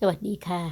สวัสดีค่ะ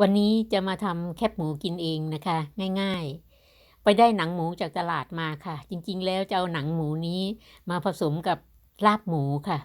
วันนี้จะมาทำแคบหมูกินเองนะคะ ง่ายๆ ไปได้หนังหมูจากตลาดมาค่ะ จริงๆ แล้วจะเอาหนังหมูนี้มาผสมกับลาบหมูค่ะ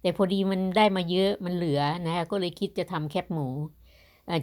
แต่พอดีมันได้มาเยอะมันเหลือนะคะก็เลยคิดจะทำแคบหมู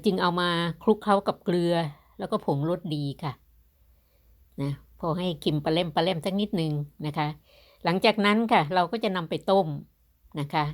จึงเอามาคลุกเคล้ากับเกลือ แล้วก็ผงรสดีค่ะนะพอให้เค็มปลาเล่มปลาเล่มสักนิดนึงนะคะ หลังจากนั้นค่ะ เราก็จะนำไปต้มนะคะ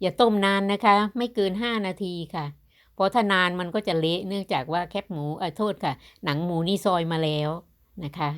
อย่าต้มนานนะคะ ไม่เกิน 5 นาทีค่ะ เพราะถ้านานมันก็จะเละเนื่องจากว่าแคบหมูเออโทษค่ะ หนังหมูนี่ซอยมาแล้วนะคะ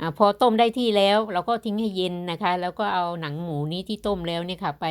อพอต้มได้ที่แล้วเราก็ทิ้งให้เย็นนะคะ แล้วก็เอาหนังหมูนี้ที่ต้มแล้วเนี่ยค่ะ ไป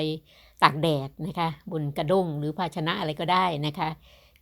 ตากแดดนะคะ บนกระด้งหรือภาชนะอะไรก็ได้นะคะ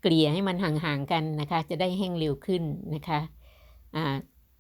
เกลี่ยให้มันห่างๆกันนะคะ จะได้แห้งเร็วขึ้นนะคะ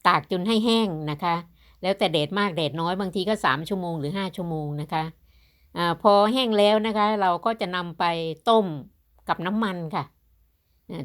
ตากจนให้แห้งนะคะ แล้วแต่แดดมากแดดน้อยบางทีก็ 3 ชั่วโมงหรือ 5 ชั่วโมงนะคะ อพอแห้งแล้วนะคะ เราก็จะนำไปต้มกับน้ำมันค่ะ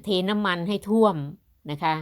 เทน้ำมันให้ท่วมนะคะ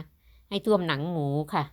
ให้ท่วมหนังหมูค่ะ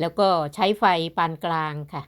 แล้วก็ใช้ไฟปานกลางค่ะ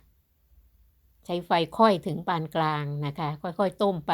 ใช้ไฟค่อยถึงปานกลางนะคะ ค่อยๆต้มไป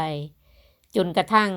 จนกระทั่ง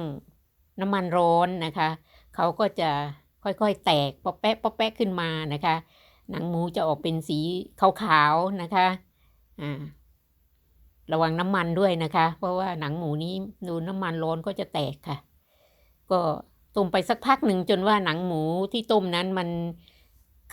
น้ำมันร้อนนะคะ เขาก็จะค่อยๆแตกปอแปะปอแปะขึ้นมานะคะ หนังหมูจะออกเป็นสีขาวๆนะคะ อ่า ระวังน้ำมันด้วยนะคะ เพราะว่าหนังหมูนี้ดูน้ำมันร้อนก็จะแตกค่ะ ก็ต้มไปสักพักหนึ่งจนว่าหนังหมูที่ต้มนั้นมัน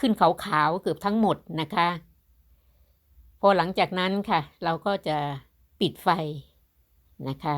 ขึ้นขาวๆเกือบทั้งหมดนะคะ พอหลังจากนั้นค่ะ เราก็จะปิดไฟนะคะ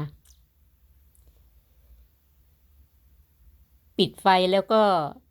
ปิดไฟแล้วก็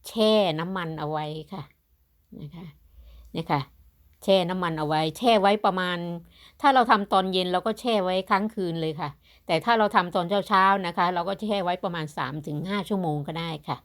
แช่น้ำมันเอาไว้ค่ะนะคะเนี่ยค่ะ แช่น้ำมันเอาไว้ แช่ไว้ประมาณ ถ้าเราทำตอนเย็นเราก็แช่ไว้ค้างคืนเลยค่ะ แต่ถ้าเราทำตอนเช้าๆนะคะ เราก็แช่ไว้ประมาณ 3-5 ชั่วโมงก็ได้ค่ะ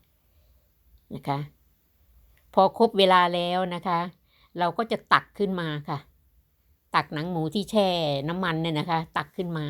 นะคะ พอครบเวลาแล้วนะคะ เราก็จะตักขึ้นมาค่ะ ตักหนังหมูที่แช่น้ำมันเนี่ยนะคะ ตักขึ้นมา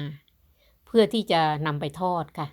เพื่อที่จะนำไปทอดค่ะ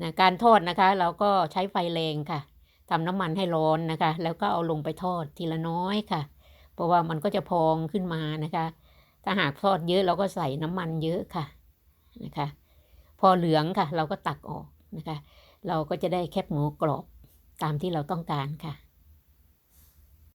นะการทอดนะคะ เราก็ใช้ไฟแรงค่ะทำน้ำมันให้ร้อนนะคะ แล้วก็เอาลงไปทอดทีละน้อยค่ะ เพราะว่ามันก็จะพองขึ้นมานะคะ ถ้าหากทอดเยอะเราก็ใส่น้ำมันเยอะค่ะนะคะ พอเหลืองค่ะ เราก็ตักออกนะคะ เราก็จะได้แคบหมูกรอบตามที่เราต้องการค่ะ